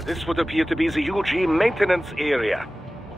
Ah, this would appear to be the UG maintenance area.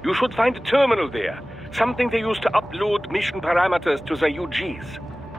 You should find a terminal there. Something they use to upload mission parameters to the UGs.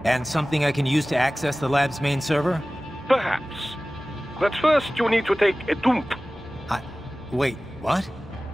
And something I can use to access the lab's main server? Perhaps. But first you need to take a dump. I... Wait, what?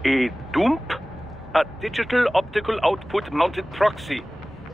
A dump? A digital optical output mounted proxy.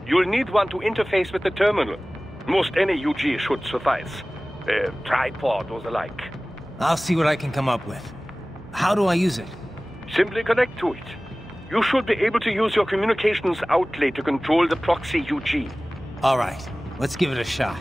You'll need one to interface with the terminal. Most any UG should suffice. A tripod or the like. I'll see what I can come up with. How do I use it? Simply connect to it. You should be able to use your communications outlet to control the proxy UG. All right, let's give it a shot.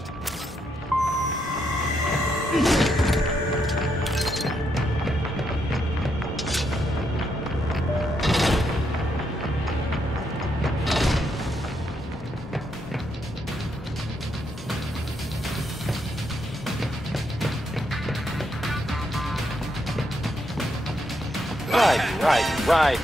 Right, right, right.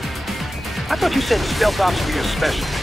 I thought you said stealth ops were your specialty.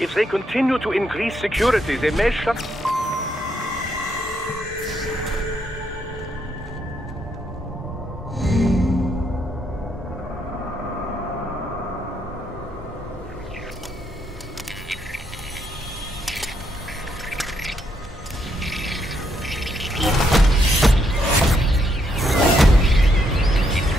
If they continue to increase security, they may shut...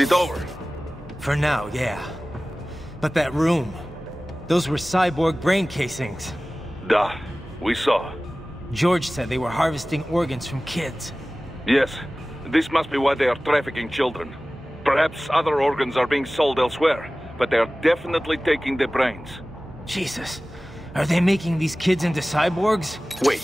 it over? For now, yeah. But that room... Those were cyborg brain casings. Duh. We saw. George said they were harvesting organs from kids. Yes. This must be why they are trafficking children. Perhaps other organs are being sold elsewhere, but they are definitely taking the brains. Jesus. Are they making these kids into cyborgs? Wait,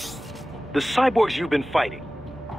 the cyborgs you've been fighting,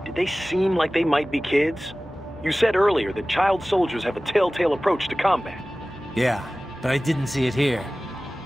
did they seem like they might be kids? You said earlier that child soldiers have a telltale approach to combat. Yeah, but I didn't see it here.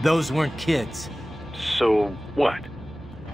Those weren't kids. So, what?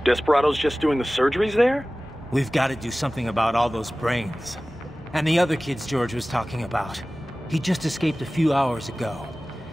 Desperado's just doing the surgeries there? We've got to do something about all those brains. And the other kids George was talking about. He just escaped a few hours ago.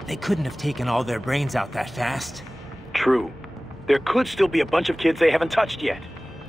They couldn't have taken all their brains out that fast. True. There could still be a bunch of kids they haven't touched yet.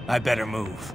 I better move.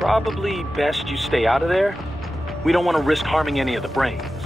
Probably best you stay out of there. We don't want to risk harming any of the brains.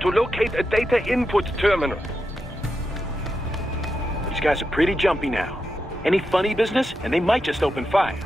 To locate a data input terminal. These guys are pretty jumpy now. Any funny business, and they might just open fire.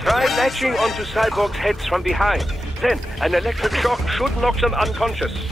Try latching onto Cyborg's heads from behind. Then, an electric shock should knock them unconscious.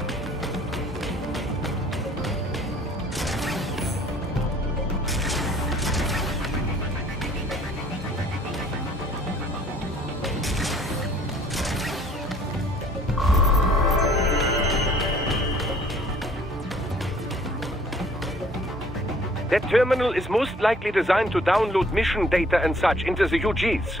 That terminal is most likely designed to download mission data and such into the UGs.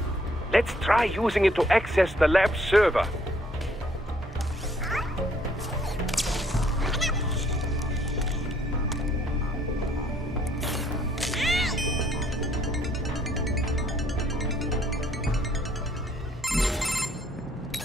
Let's try using it to access the lab server.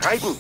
Raiden,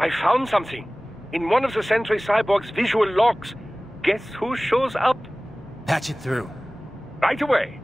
I found something. In one of the Sentry Cyborg's visual logs. Guess who shows up? Patch it through. Right away.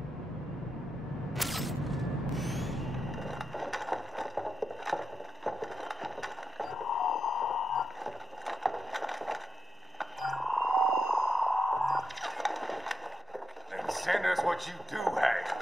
Then send us what you do have.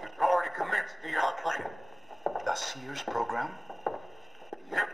We've already commenced the outplay. The Sears program? Yep.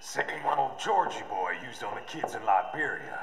Same one old Georgie boy used on the kids in Liberia.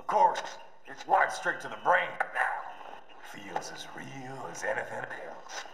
Of course, it's right straight to the brain now. Feels as real as anything else.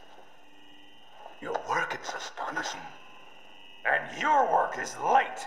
Your work is astonishing. And your work is late.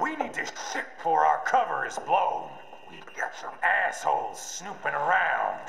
We need to shit before our cover is blown. We've got some assholes snooping around.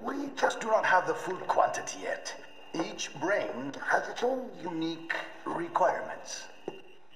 We just do not have the full quantity yet. Each brain has its own unique requirements.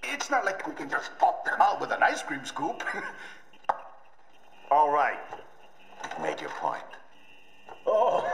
It's not like we can just pop them out with an ice cream scoop. All right. You've made your point. Oh,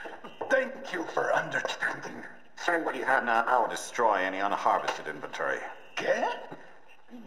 thank you for understanding. Send what you have now. I'll destroy any unharvested inventory. Okay?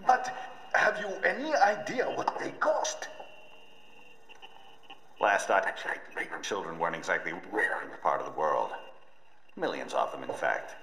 But have you any idea what they cost? Last I checked, children weren't exactly rare in this part of the world. Millions of them, in fact.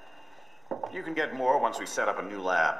You can get more once we set up a new lab.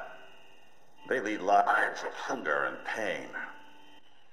They lead lives of hunger and pain.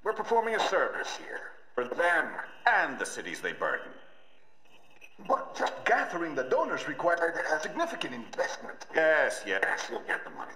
We're performing a service here. For them and the cities they burden. But just gathering the donors required a significant investment. Yes, yes, you'll get the money.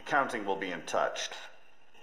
Accounting will be in touch.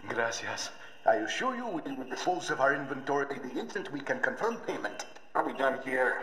Gracias. I assure you we will dispose of our inventory the instant we can confirm payment. Are we done here?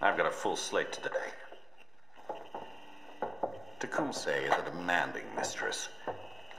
I've got a full slate today. Tecumseh is a demanding mistress,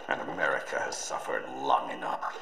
and America has suffered long enough.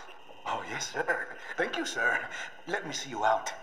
Oh, yes, sir. Thank you, sir. Let me see you out.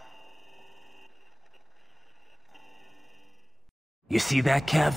You see that, Kev?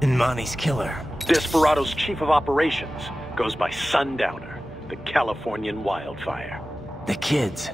Imani's killer. Desperado's chief of operations goes by Sundowner, the Californian wildfire. The kids.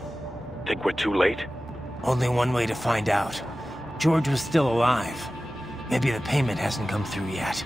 Think we're too late? Only one way to find out. George was still alive. Maybe the payment hasn't come through yet.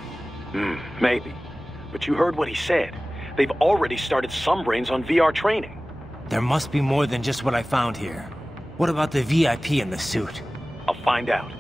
Hmm, maybe. But you heard what he said. They've already started some brains on VR training. There must be more than just what I found here. What about the VIP in the suit? I'll find out.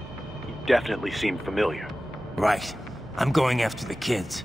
He definitely seemed familiar. Right. I'm going after the kids.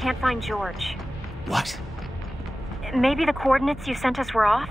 Can't find George. What? Maybe the coordinates you sent us were off?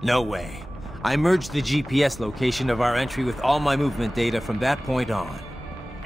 No way. I merged the GPS location of our entry with all my movement data from that point on.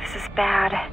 This is bad.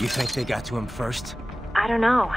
You think they got to him first? I don't know.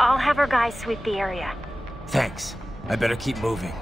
I'll have our guys sweep the area. Thanks. I better keep moving.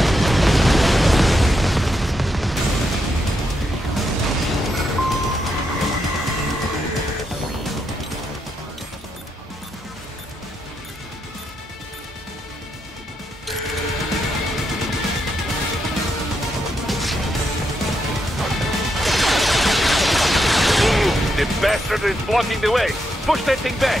The way. Push that thing back.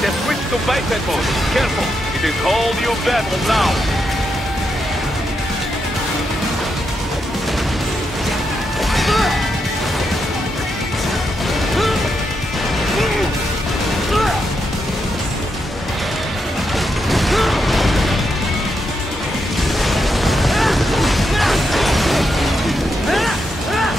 They've switched to biped mode. Careful. It is whole new battle now.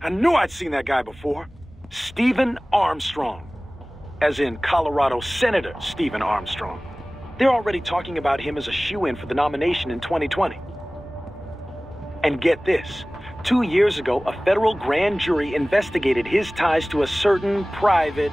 I knew I'd seen that guy before. Steven Armstrong. As in Colorado Senator Steven Armstrong. They're already talking about him as a shoe-in for the nomination in 2020. And get this. Two years ago, a federal grand jury investigated his ties to a certain private...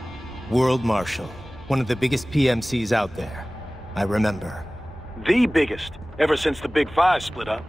World Marshal. One of the biggest PMCs out there. I remember. The biggest, ever since the Big Five split up.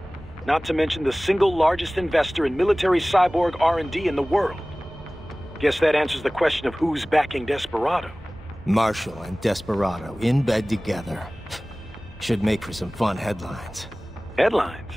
Not to mention the single largest investor in military cyborg R&D in the world. Guess that answers the question of who's backing Desperado. Marshal and Desperado in bed together. Should make for some fun headlines. Headlines?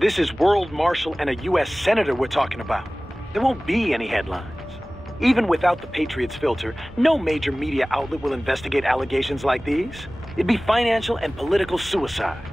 This is World Marshal and a U.S. Senator we're talking about. There won't be any headlines. Even without the Patriots filter, no major media outlet will investigate allegations like these. It'd be financial and political suicide.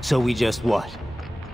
So we just what?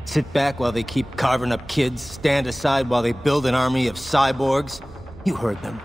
Sit back while they keep carving up kids, stand aside while they build an army of cyborgs? You heard them.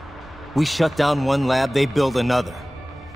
We shut down one lab, they build another.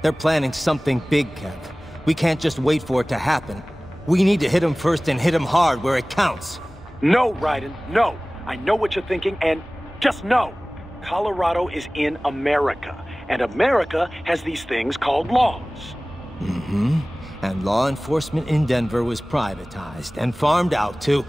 They're planning something big, Kev. We can't just wait for it to happen. We need to hit them first and hit them hard where it counts. No, Raiden, no. I know what you're thinking, and just know. Colorado is in America, and America has these things called laws. Mm-hmm. And law enforcement in Denver was privatized and farmed out to...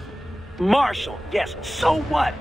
Marshal, yes, so what?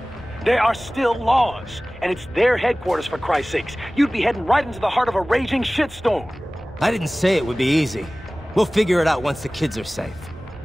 There are still laws, and it's their headquarters for Christ's sakes. You'd be heading right into the heart of a raging shitstorm. I didn't say it would be easy. We'll figure it out once the kids are safe.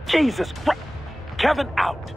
Jesus Christ! Kevin out!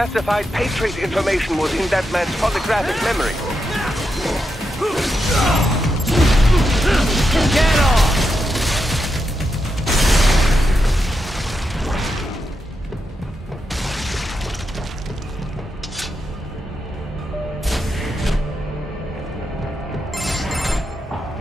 Classified Patriot information was in that man's holographic memory. Get off!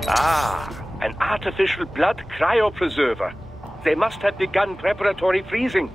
Ah, an artificial blood cryopreserver. They must have begun preparatory freezing.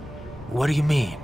What do you mean?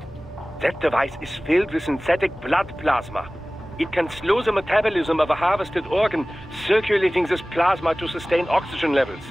That device is filled with synthetic blood plasma. It can slow the metabolism of a harvested organ, circulating this plasma to sustain oxygen levels.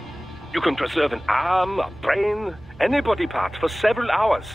You can preserve an arm, a brain, any body part for several hours.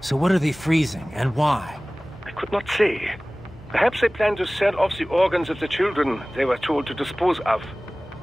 So what are they freezing, and why? I could not say. Perhaps they plan to sell off the organs of the children they were told to dispose of.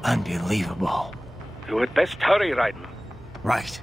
Unbelievable. You had best hurry, Raiden. Right.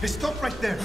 Hey, stop right there.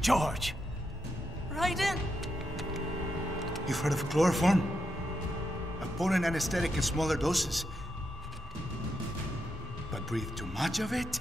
George! Raiden! You've heard of chloroform? A potent anesthetic in smaller doses. But breathe too much of it?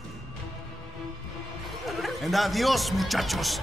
And adios, muchachos.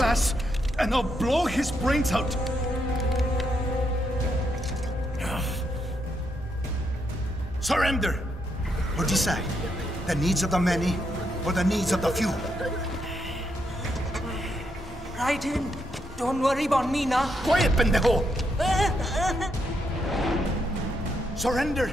Glass, and I'll blow his brains out. Surrender, or decide the needs of the many or the needs of the few. Right in. Don't worry about me now. Quiet, pendejo! Surrender!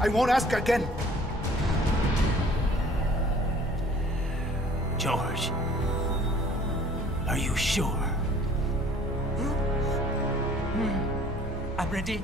I won't ask again. George. Are you sure? I'm ready.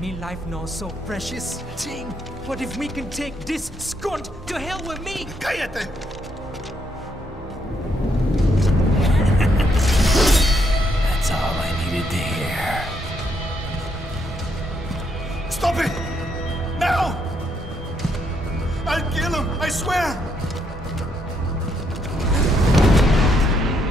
Me life now so precious. Ting, what if we can take this skunt to hell with me? Cállate!